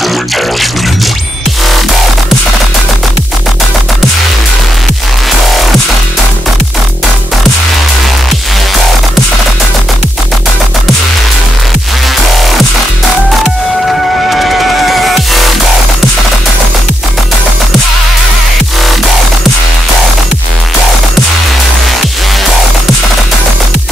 physical attachment.